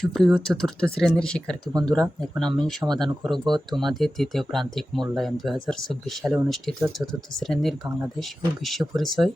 সুপ্রিয় চতুর্থ শ্রেণির শিক্ষার্থী বন্ধুরা, এখন আমি সমাধান করব তোমাদের তৃতীয় প্রান্তিক মূল্যায়ন। দু হাজার চব্বিশ সালে অনুষ্ঠিত চতুর্থ শ্রেণির বাংলাদেশ ও বিশ্ব পরিচয়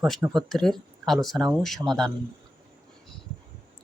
প্রশ্নপত্রের আলোচনা ও সমাধান।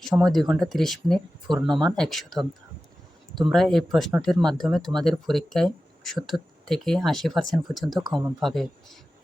সময় দুই ঘণ্টা তিরিশ মিনিট, পূর্ণমান এক একশত তোমরা এই প্রশ্নটির মাধ্যমে তোমাদের পরীক্ষায় সত্তর থেকে আশি পার্সেন্ট পর্যন্ত কমন পাবে।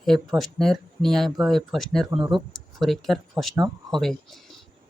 এই প্রশ্নের ন্যায় বা এই প্রশ্নের অনুরূপ পরীক্ষার প্রশ্ন হবে।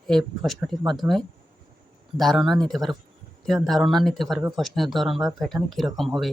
এই প্রশ্নটির মাধ্যমে ধারণা নিতে পারবে, ধারণা নিতে পারবে প্রশ্নের ধরন বা প্যাটার্ন কীরকম হবে,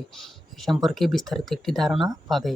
এ সম্পর্কে বিস্তারিত একটি ধারণা পাবে।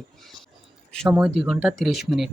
সময় দুই ঘণ্টা তিরিশ মিনিট।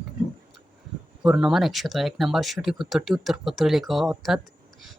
পূর্ণমান একশত এক নম্বর সঠিক উত্তরটি উত্তরপত্রে লেখো, অর্থাৎ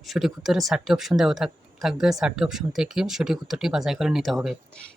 সঠিক উত্তরে চারটি অপশন দেওয়া থাক, থাকবে, চারটি অপশন থেকে সঠিক উত্তরটি বাছাই করে নিতে হবে।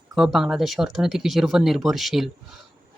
ক, বাংলাদেশ অর্থনীতি কৃষির উপর নির্ভরশীল?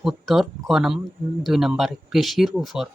উত্তর ক নাম, দুই নম্বর, কৃষির উপর।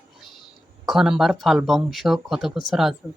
খ নাম্বার পাল বংশ কত বছর রাজ-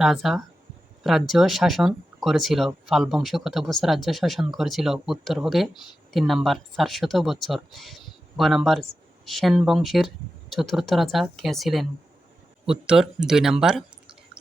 রাজা রাজ্য শাসন করেছিল। পাল বংশ কত বছর রাজ্য শাসন করেছিল? উত্তর হবে তিন নাম্বার, চারশত বছর। গ নাম্বার, সেন বংশের চতুর্থ রাজা কে ছিলেন? উত্তর দুই নাম্বার,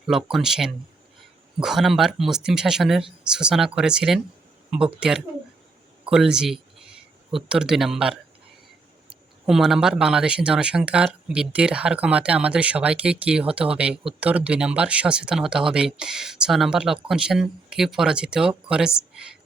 লক্ষণ সেন। ঘ নাম্বার, মুসলিম শাসনের সূচনা করেছিলেন বক্তিয়ার কলজি। উত্তর দুই নাম্বার উম নাম্বার, বাংলাদেশের জনসংখ্যার বৃদ্ধির হার কমাতে আমাদের সবাইকে কী হতে হবে? উত্তর, দুই নম্বর, সচেতন হতে হবে। ছ নম্বর, লক্ষণ সেনকে পরাজিত করে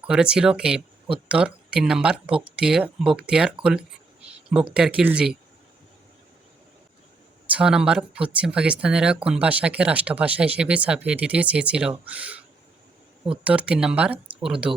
করেছিল কে? উত্তর, তিন নম্বর, বক্তিয়া, বক্তিয়ার কুল, বক্তিয়ার কিলজি। ছ নম্বর, পশ্চিম পাকিস্তানিরা কোন ভাষাকে রাষ্ট্রভাষা হিসেবে চাপিয়ে দিতে চেয়েছিল? উত্তর, তিন নম্বর, উর্দু।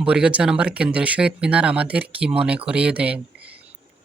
বরিগত নম্বর কেন্দ্রীয় শহীদ মিনার আমাদের কি মনে করিয়ে দেয়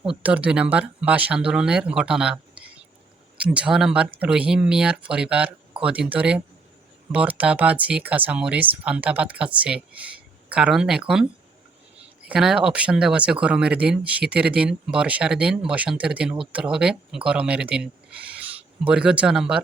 উত্তর দুই নম্বর বাস আন্দোলনের ঘটনা। ঝ নম্বর, রহিম মিয়ার পরিবার কদিন ধরে ভর্তাবাজি কাঁচামরিচ পান্তাবাদ খাচ্ছে। কারণ এখন এখানে অপশন দেওয়া আছে গরমের দিন, শীতের দিন, বর্ষার দিন, বসন্তের দিন। উত্তর হবে গরমের দিন। বর্গীয় জ নাম্বার,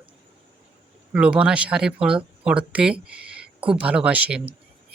লোবনা শাড়ি পর- পরতে খুব ভালোবাসে।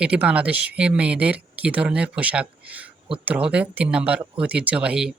এটি বাংলাদেশি মেয়েদের কী ধরনের পোশাক? উত্তর হবে তিন নাম্বার, ঐতিহ্যবাহী।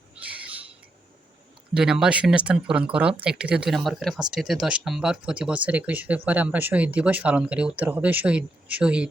দুই নম্বর শূন্যস্থান পূরণ করো। একটিতে দুই নম্বর করে ফার্স্টটিতে দশ নম্বর। প্রতি বছর একুশ ফেব্রুয়ারি আমরা শহীদ দিবস পালন করি। উত্তর হবে শহীদ শহীদ।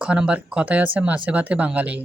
খ নম্বর, কথায় আছে মাছে ভাতে বাঙালি।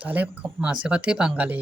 তাহলে মাছে ভাতে বাঙালি।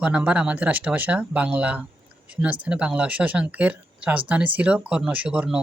গ নম্বর, আমাদের রাষ্ট্রভাষা বাংলা। শূন্যস্থানে বাংলা শশাঙ্কের রাজধানী ছিল কর্ণ সুবর্ণ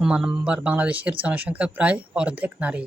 উমা নম্বর, বাংলাদেশের জনসংখ্যা প্রায় অর্ধেক নারী।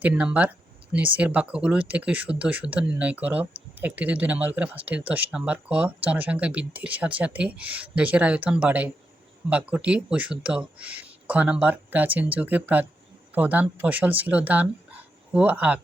তিন নম্বর, নিচের বাক্যগুলো থেকে শুদ্ধ শুদ্ধ নির্ণয় করো। একটিতে দুই নম্বর করে, ফার্স্টে দশ নম্বর ক, জনসংখ্যা বৃদ্ধির সাথে সাথে দেশের আয়তন বাড়ে। বাক্যটি অশুদ্ধ। খ নম্বর, প্রাচীন যুগে প্রা- প্রধান ফসল ছিল ধান ও আখ।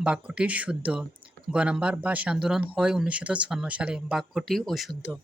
বাক্যটি শুদ্ধ। গ নম্বর, বাস আন্দোলন হয় উনিশশো চুয়ান্ন সালে। বাক্যটি অশুদ্ধ।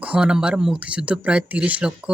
খ নম্বর, মুক্তিযুদ্ধ প্রায় তিরিশ লক্ষ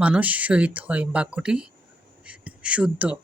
মানুষ শহীদ হয়। বাক্যটি শুদ্ধ।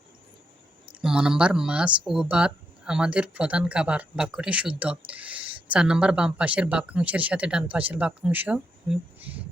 ম নম্বর, মাছ ও ভাত আমাদের প্রধান খাবার বাক্যটি শুদ্ধ। চার নম্বর, বাম পাশের বাক্যাংশের সাথে ডান পাশের বাক্যাংশ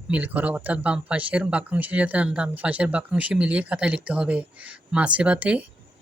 মিল করো। অর্থাৎ বাম পাশের বাক্যাংশের সাথে ডান- পাশের বাক্যাংশ মিলিয়ে খাতায় লিখতে হবে। মাছে ভাতে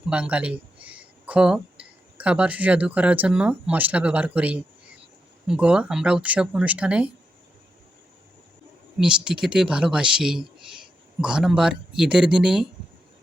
বাঙালি। খ, খাবার সুস্বাদু করার জন্য মশলা ব্যবহার করি। গ, আমরা উৎসব অনুষ্ঠানে মিষ্টি খেতে ভালোবাসি। ঘ নম্বর, ঈদের দিনে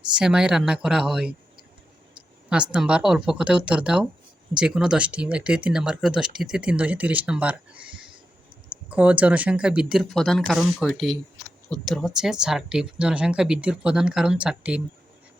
সেমাই রান্না করা হয়। পাঁচ নাম্বার, অল্প কথায় উত্তর দাও। যে কোনো দশটি, একটি তিন নাম্বার করে দশটিতে তিন দশে তিরিশ নাম্বার। ক, জনসংখ্যা বৃদ্ধির প্রধান কারণ কয়টি? উত্তর হচ্ছে চারটি। জনসংখ্যা বৃদ্ধির প্রধান কারণ চারটি।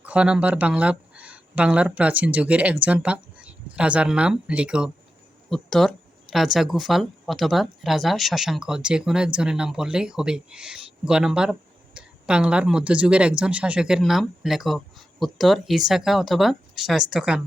খ নাম্বার, বাংলা, বাংলার প্রাচীন যুগের একজন রাজার নাম লিখো। উত্তর, রাজা গোপাল অথবা রাজা শশাঙ্ক। যে কোনো একজনের নাম বললেই হবে। গ নাম্বার বাংলার মধ্যযুগের একজন শাসকের নাম লেখো উত্তর ইসাকা অথবা শায়েস্তা খান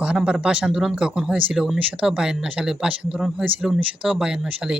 ঘ নাম্বার, বাস আন্দোলন কখন হয়েছিল? উনিশশত বায়ান্ন সালে। বাস আন্দোলন হয়েছিল উনিশশত বায়ান্ন সালে।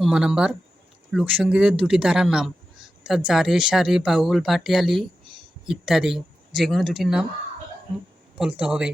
উমা নাম্বার, লোকসঙ্গীতের দুটি ধারার নাম, তা জারে, সারে, বাউল, ভাটিয়ালি ইত্যাদি। যে কোনো দুটির নাম বলতে হবে।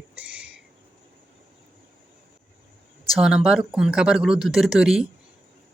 ছ নাম্বার, কোন খাবারগুলো দুধের তৈরি?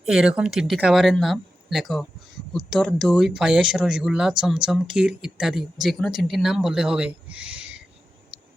এরকম তিনটি খাবারের নাম লেখো। উত্তর দই, পায়েস, রসগোল্লা, চমচম, ক্ষীর ইত্যাদি। যে কোনো তিনটির নাম বললে হবে।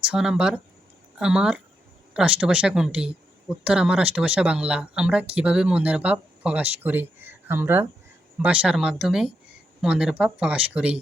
ছ নাম্বার, আমার রাষ্ট্রভাষা কোনটি? উত্তর, আমার রাষ্ট্রভাষা বাংলা। আমরা কীভাবে মনের ভাব প্রকাশ করি? আমরা ভাষার মাধ্যমে মনের ভাব প্রকাশ করি।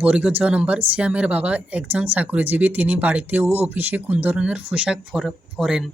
বর্গ জ নম্বর, শ্যামের বাবা একজন চাকরিজীবী। তিনি বাড়িতে ও অফিসে কোন ধরনের পোশাক পর- পরেন?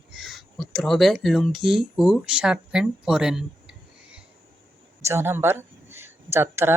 উত্তর হবে, লুঙ্গি ও শার্ট প্যান্ট পরেন। জ নাম্বার, যাত্রা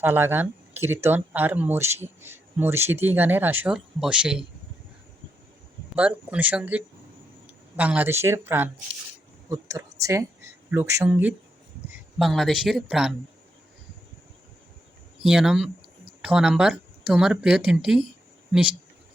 পালাগান কীর্তন আর মুর্শি, মুর্শিদি গানের আসর বসে। এবার কোন সংগীত বাংলাদেশের প্রাণ। উত্তর হচ্ছে লোকসঙ্গীত বাংলাদেশের প্রাণ। ইয়ে নাম, ঠ নাম্বার, তোমার প্রিয় তিনটি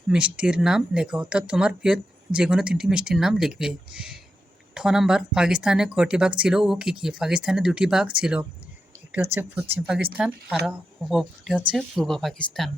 মিষ্টির নাম লেখো। অর্থাৎ তোমার প্রিয় যে কোনো তিনটি মিষ্টির নাম লিখবে। ঠ নাম্বার পাকিস্তানে কয়টি ভাগ ছিল ও কী কী? পাকিস্তানে দুটি ভাগ ছিল। একটি হচ্ছে পশ্চিম পাকিস্তান, আর অপরটি হচ্ছে পূর্ব পাকিস্তান।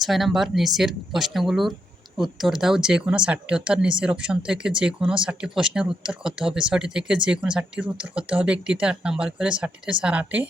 ছয় নাম্বার, নিচের প্রশ্নগুলোর উত্তর দাও। যে কোনো চারটি অর্থাৎ নিচের অপশন থেকে যে কোনো চারটি প্রশ্নের উত্তর করতে হবে। ছয়টি থেকে যে কোনো চারটির উত্তর করতে হবে। একটিতে আট নাম্বার করে চারটিতে চার, আটে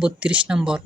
বত্রিশ নম্বর।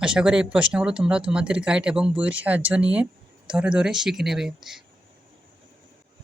আশা করি এই প্রশ্নগুলো তোমরা তোমাদের গাইড এবং বইয়ের সাহায্য নিয়ে ধরে ধরে শিখে নেবে।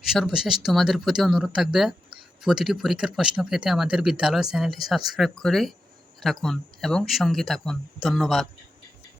সর্বশেষ তোমাদের প্রতি অনুরোধ থাকবে, প্রতিটি পরীক্ষার প্রশ্ন পেতে আমাদের বিদ্যালয় চ্যানেলটি সাবস্ক্রাইব করে রাখুন এবং সঙ্গে থাকুন। ধন্যবাদ।